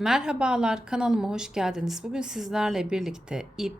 Merhabalar kanalıma hoş geldiniz. Bugün sizlerle birlikte ip,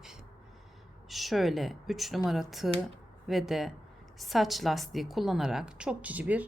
şöyle 3 numara tığ ve de saç lastiği kullanarak çok cici bir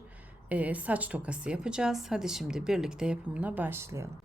e, saç tokası yapacağız. Hadi şimdi birlikte yapımına başlayalım.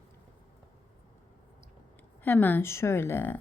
Hemen şöyle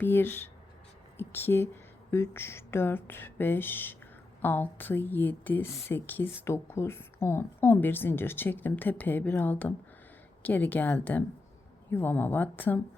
1 2 3 4 5 6 7 8 9 10 11 zincir çektim tepeye bir aldım geri geldim. Yuvama battım.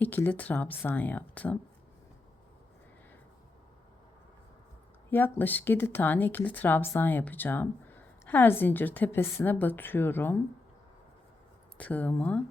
İkili trabzan yaptım. Yaklaşık 7 tane ikili trabzan yapacağım. Her zincir tepesine batıyorum. Tığımı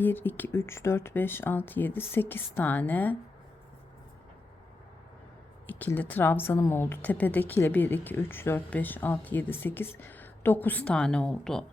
bir iki üç dört beş altı yedi sekiz tane ikili trabzanım oldu. Tepedekiyle 1 2 3 4 5 6 7 8 9 tane oldu.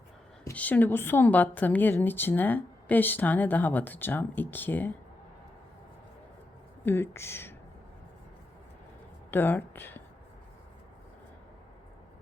Şimdi bu son battığım yerin içine 5 tane daha batacağım. 2 3 4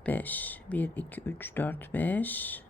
5 1 2 3 4 5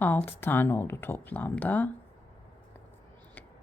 6 tane oldu toplamda.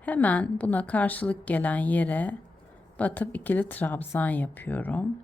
Hemen buna karşılık gelen yere batıp ikili trabzan yapıyorum.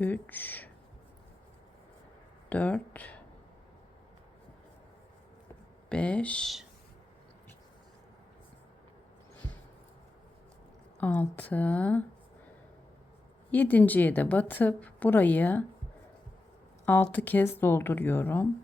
Üç, dört, beş, altı, yedinciye de batıp burayı altı kez dolduruyorum.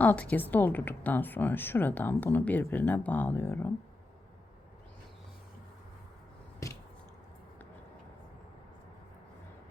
6 kez doldurduktan sonra şuradan bunu birbirine bağlıyorum.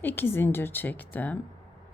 İki zincir çektim.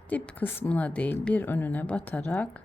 Dip kısmına değil bir önüne batarak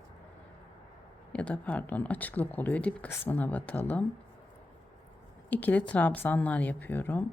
ya da pardon açıklık oluyor. Dip kısmına batalım. İkili trabzanlar yapıyorum.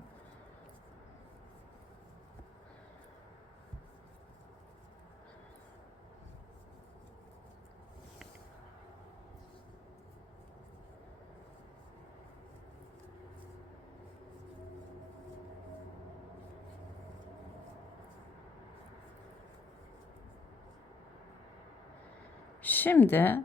Şimdi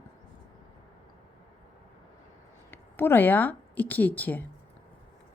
buraya 2 2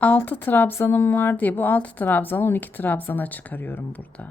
6 trabzanım var diye bu 6 trabzanı 12 trabzana çıkarıyorum burada.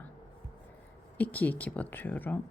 2 2 batıyorum.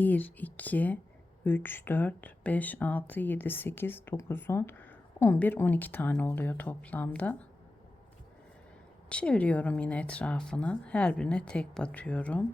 Bir, iki, üç, dört, beş, altı, yedi, sekiz, dokuz, on, on bir, on iki tane oluyor toplamda. Çeviriyorum yine etrafını. Her birine tek batıyorum.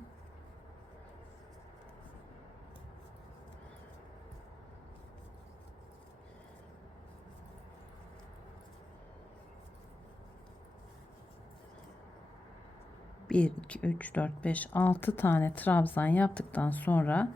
Bir, iki, üç, dört, beş, altı tane trabzan yaptıktan sonra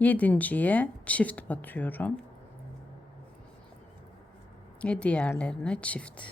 yedinciye çift batıyorum. Ve diğerlerine çift.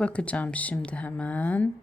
Bakacağım şimdi hemen.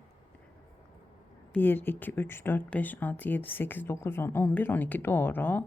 1, 2, 3, 4, 5, 6, 7, 8, 9, 10, 11, 12 doğru.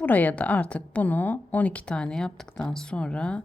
Buraya da artık bunu 12 tane yaptıktan sonra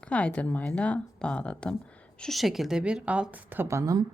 kaydırmayla bağladım. Şu şekilde bir alt tabanım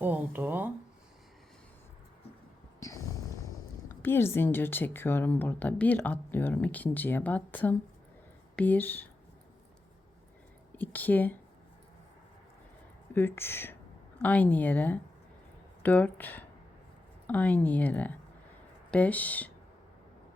oldu. Bir zincir çekiyorum burada. Bir atlıyorum. ikinciye battım. 1 2 3 aynı yere 4 aynı yere 5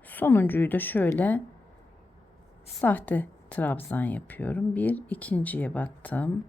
sonuncuyu da şöyle sahte trabzan yapıyorum. Bir ikinciye battım.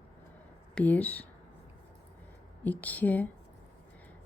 Bir iki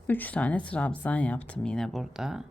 üç tane trabzan yaptım yine burada.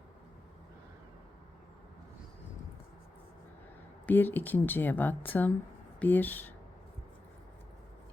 Bir ikinciye battım. Bir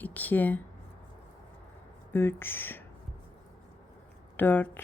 iki üç dört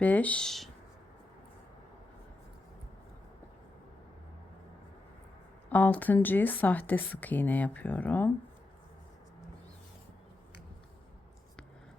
beş altıncıyı sahte sık iğne yapıyorum.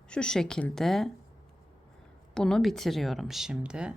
Şu şekilde bunu bitiriyorum şimdi.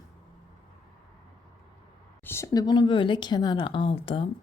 Şimdi bunu böyle kenara aldım.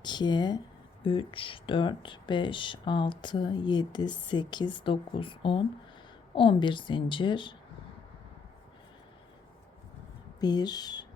2 3 4 5 6 7 8 9 10 11 zincir. 1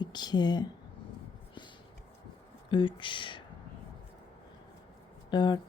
2 3 4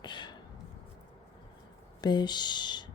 5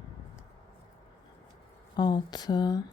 6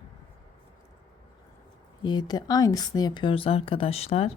7 aynısını yapıyoruz arkadaşlar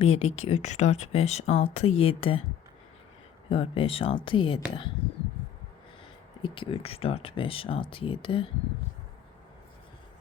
1 2 3 4 5 6 7 4 5 6 7 2 3 4 5 6 7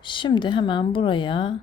şimdi hemen buraya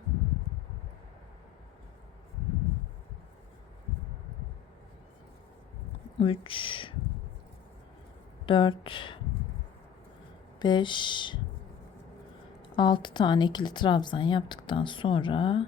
üç dört beş altı tane ikili trabzan yaptıktan sonra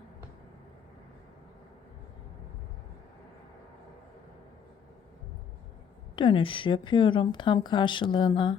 dönüş yapıyorum tam karşılığına.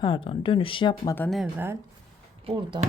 Pardon dönüş yapmadan evvel burada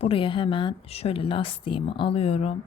buraya hemen şöyle lastiğimi alıyorum.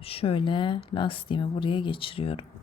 Şöyle lastiğimi buraya geçiriyorum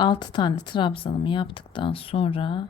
altı tane trabzanımı yaptıktan sonra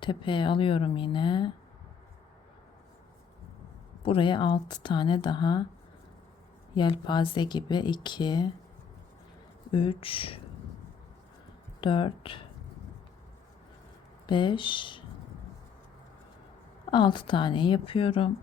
tepeye alıyorum yine. Buraya altı tane daha yelpaze gibi. 2 3 4 5 6 tane yapıyorum.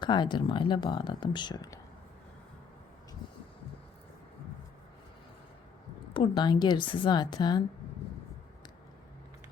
Kaydırmayla bağladım şöyle buradan gerisi zaten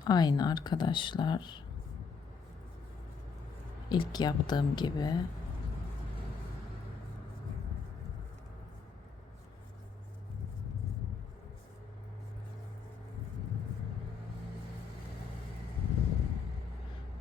aynı arkadaşlar. İlk yaptığım gibi.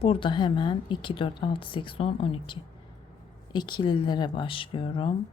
Burada hemen 2 4 6 8 10 12 ikililere başlıyorum.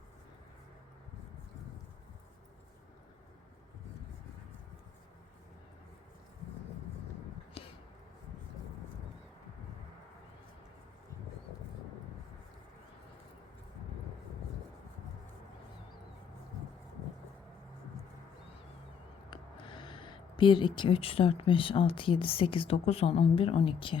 Bir, iki, üç, dört, beş, altı, yedi, sekiz, dokuz, on, on bir, on iki.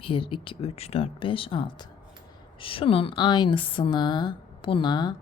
Bir, iki, üç, dört, beş, altı. Şunun aynısını buna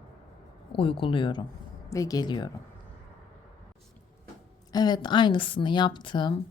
uyguluyorum ve geliyorum. Evet aynısını yaptım.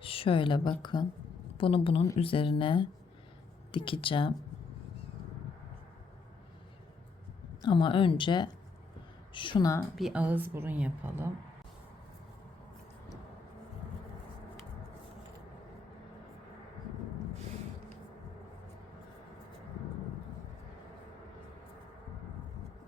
Şöyle bakın. Bunu bunun üzerine dikeceğim. Ama önce şuna bir ağız burun yapalım.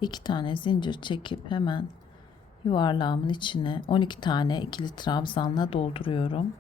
iki tane zincir çekip hemen yuvarlağımın içine 12 tane ikili trabzanla dolduruyorum.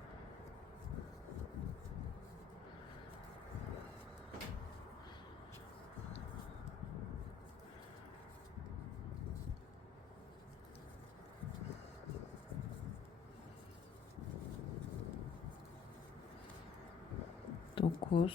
9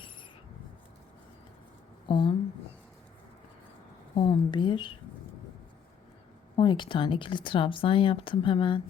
10 11 12 tane ikili trabzan yaptım hemen.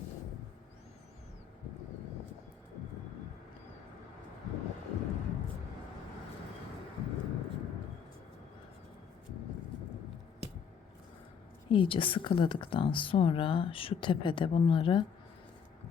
İyice sıkıladıktan sonra şu tepede bunları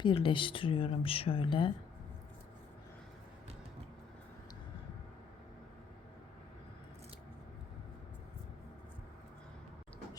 birleştiriyorum şöyle.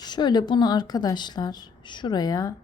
Şöyle bunu arkadaşlar şuraya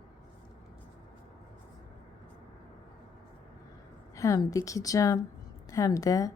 hem dikeceğim hem de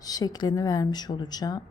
şeklini vermiş olacağım.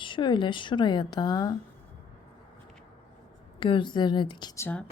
Şöyle şuraya da gözlerine dikeceğim.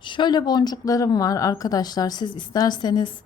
Şöyle boncuklarım var arkadaşlar. Siz isterseniz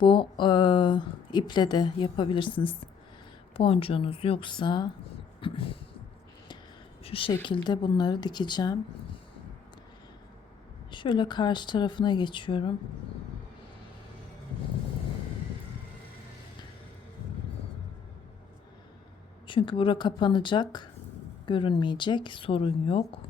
bu e, iple de yapabilirsiniz. Boncuğunuz yoksa şu şekilde bunları dikeceğim. Şöyle karşı tarafına geçiyorum. Çünkü bura kapanacak. Görünmeyecek. Sorun yok.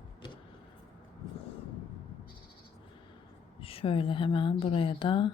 Şöyle hemen buraya da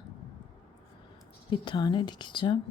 bir tane dikeceğim.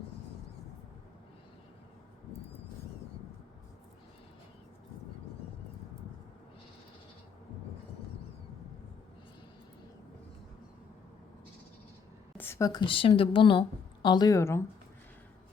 Bakın şimdi bunu alıyorum.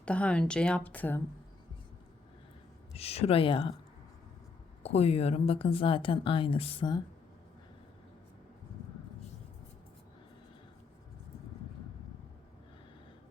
Daha önce yaptığım şuraya koyuyorum. Bakın zaten aynısı.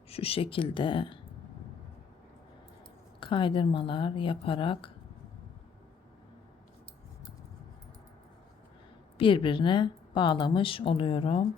Şu şekilde kaydırmalar yaparak birbirine bağlamış oluyorum.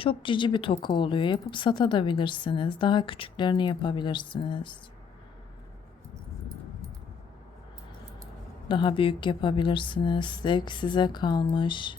Çok cici bir toka oluyor. Yapıp satabilirsiniz. Daha küçüklerini yapabilirsiniz. Daha büyük yapabilirsiniz. Zevk size kalmış.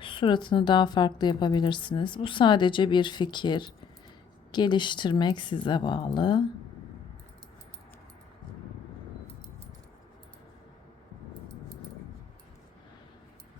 Suratını daha farklı yapabilirsiniz. Bu sadece bir fikir. Geliştirmek size bağlı.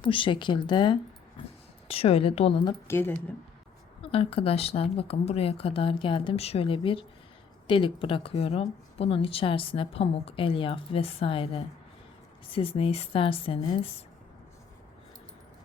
Bu şekilde şöyle dolanıp gelelim. Arkadaşlar bakın buraya kadar geldim. Şöyle bir delik bırakıyorum. Bunun içerisine pamuk, elyaf vesaire siz ne isterseniz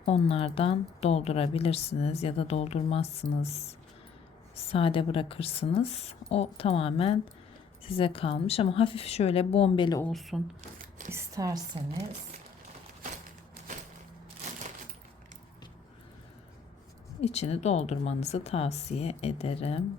onlardan doldurabilirsiniz ya da doldurmazsınız. Sade bırakırsınız. O tamamen size kalmış ama hafif şöyle bombeli olsun isterseniz içini doldurmanızı tavsiye ederim.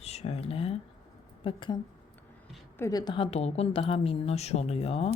Şöyle bakın böyle daha dolgun daha minnoş oluyor.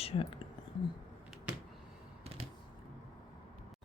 Şöyle.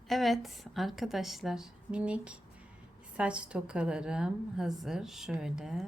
Evet arkadaşlar minik saç tokalarım hazır. Şöyle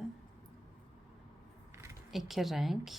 iki renk.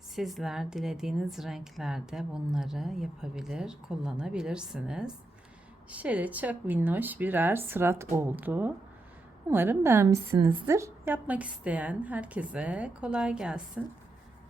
Sizler dilediğiniz renklerde bunları yapabilir, kullanabilirsiniz. Şöyle çok minnoş birer sırat oldu. Umarım beğenmişsinizdir. Yapmak isteyen herkese kolay gelsin.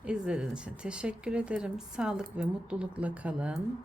İzlediğiniz için teşekkür ederim. Sağlık ve mutlulukla kalın.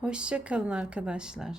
Hoşça kalın arkadaşlar.